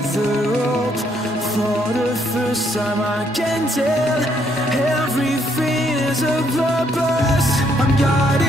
ever rope For the first time I can tell Everything is a purpose I'm God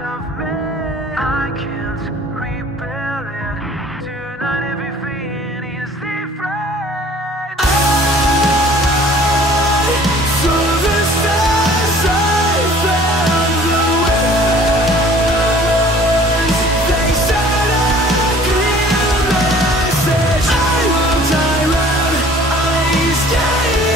of me. I can't.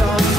song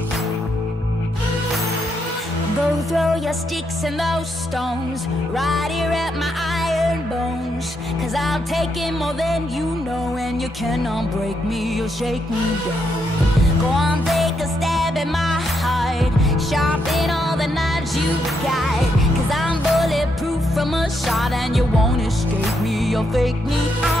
sticks and those stones right here at my iron bones. Cause I'll take it more than you know, and you cannot break me or shake me down. Go on, take a stab at my heart, sharpen all the knives you got. Cause I'm bulletproof from a shot, and you won't escape me or fake me out.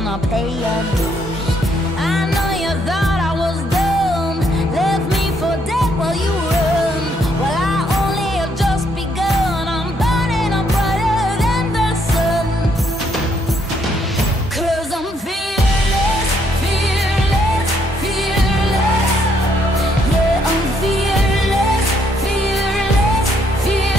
na peia do